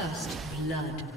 First blood.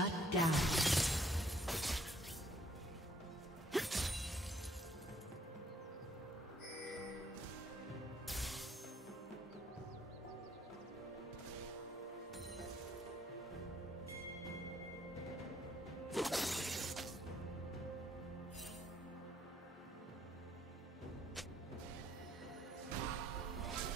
Shut down.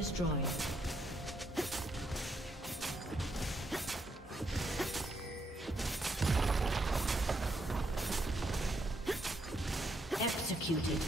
Destroyed. Executed.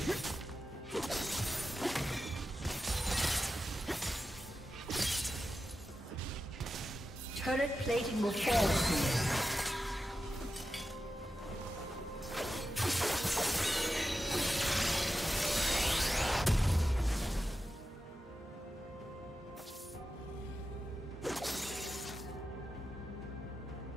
Turret plating will fall soon.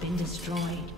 Been destroyed.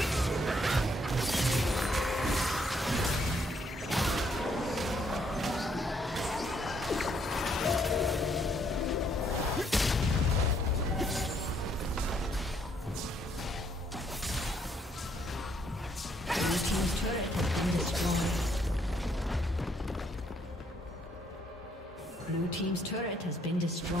Has been destroyed.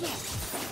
Unstoppable.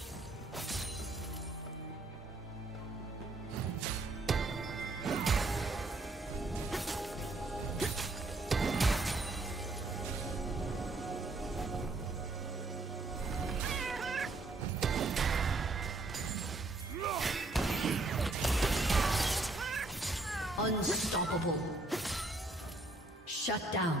Shut down.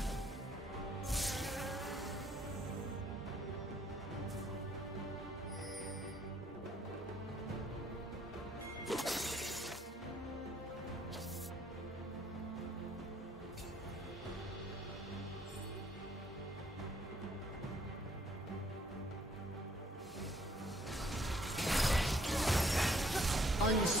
Killing